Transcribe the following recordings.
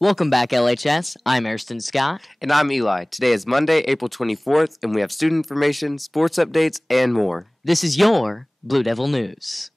Welcome back, LHS. I'm Ariston Scott. And I'm Eli. Today is Monday, April 24th, and we have student information, sports updates, and more. This is your Blue Devil News.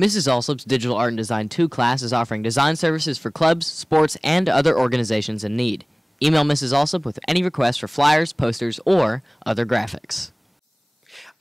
Mrs. Alsop's Digital Art and Design 2 class is offering design services for clubs, sports, and other organizations in need. Email Mrs. Alsop with any requests for flyers, posters, or other graphics.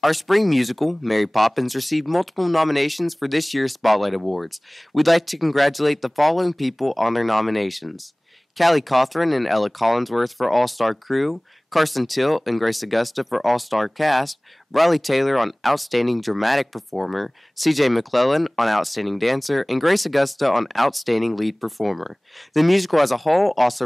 Our spring musical, Mary Poppins, received multiple nominations for this year's Spotlight Awards. We'd like to congratulate the following people on their nominations Callie Cothran and Ella Collinsworth for All Star Crew, Carson Till and Grace Augusta for All Star Cast, Riley Taylor on Outstanding Dramatic Performer, CJ McClellan on Outstanding Dancer, and Grace Augusta on Outstanding Lead Performer. The musical as a whole also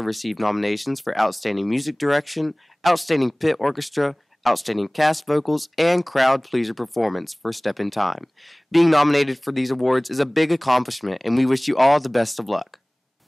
received nominations for Outstanding Music Direction, Outstanding Pit Orchestra, Outstanding Cast Vocals, and Crowd Pleaser Performance for Step in Time. Being nominated for these awards is a big accomplishment, and we wish you all the best of luck.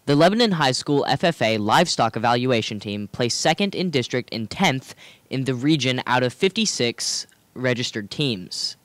The Lebanon High School FFA Livestock Evaluation Team placed second in district and 10th in the region out of 56 registered teams.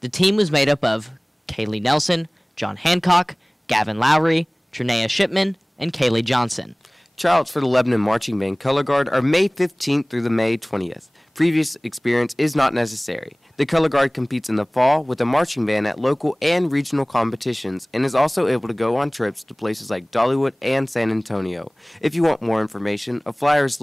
The team was made up of Kaylee Nelson, John Hancock, Gavin Lowry, Trinea Shipman, and Kaylee Johnson. Tryouts for the Lebanon Marching Band Color Guard are May 15th through the May 20th. Previous experience is not necessary. The Color Guard competes in the fall with a marching band at local and regional competitions and is also able to go on trips to places like Dollywood and San Antonio. If you want more information, a flyer is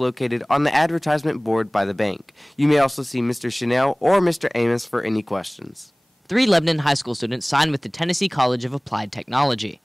located on the advertisement board by the bank. You may also see Mr. Chanel or Mr. Amos for any questions. Three Lebanon high school students signed with the Tennessee College of Applied Technology.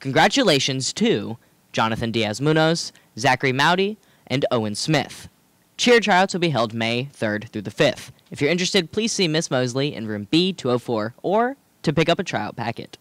Congratulations to Jonathan Diaz Munoz, Zachary Mowdy, and Owen Smith. Cheer tryouts will be held May 3rd through the 5th. If you're interested, please see Miss Mosley in room B204 or to pick up a tryout packet.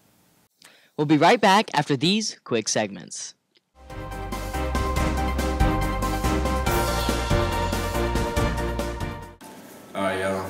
We'll be right back after these quick segments. Alright, y'all.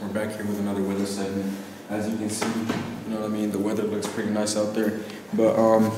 We're back here with another weather segment. As you can see, you know what I mean, the weather looks pretty nice out there. But um,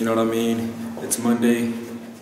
you know what I mean? It's Monday,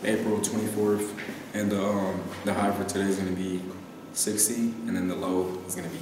April 24th, and the um, the high for today is gonna be 60, and then the low is gonna be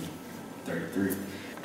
33.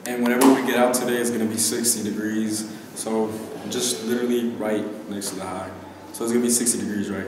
And whenever we get out today, it's gonna be 60 degrees. So just literally right next to the high. So it's gonna be 60 degrees, right?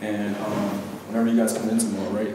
And um, whenever you guys come in tomorrow, right,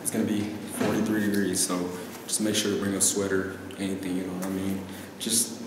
it's gonna be 43 degrees. So just make sure to bring a sweater, anything, you know what I mean? Just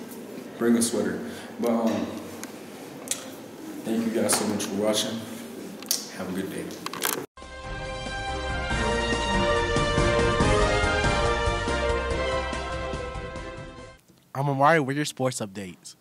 bring a sweater. But um, thank you guys so much for watching. Have a good day. I'm Amari with your sports updates.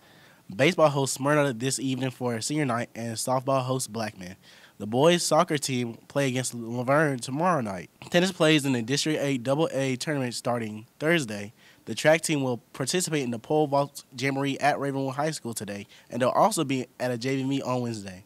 Baseball hosts Smyrna this evening for senior night, and softball hosts Blackman. The boys soccer team play against La Vergne tomorrow night. Tennis plays in the District 8 AA tournament starting Thursday. The track team will participate in the pole vault jamboree at Ravenwood High School today, and they'll also be at a JV meet on Wednesday.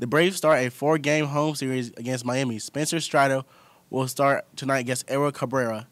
The Braves start a four-game home series against Miami. Spencer Strider will start tonight against Edward Cabrera.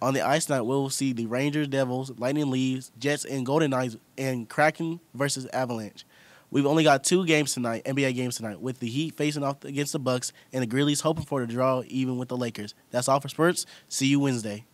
On the ice tonight, we'll see the Rangers, Devils, Lightning Leaves, Jets, and Golden Knights, and Kraken versus Avalanche. We've only got two games tonight, NBA games tonight, with the Heat facing off against the Bucks and the Grizzlies hoping for the draw even with the Lakers. That's all for sports. See you Wednesday.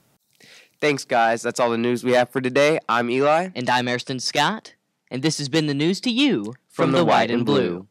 Thanks, guys. That's all the news we have for today. I'm Eli. And I'm Ariston Scott, and this has been the news to you From the White and Blue.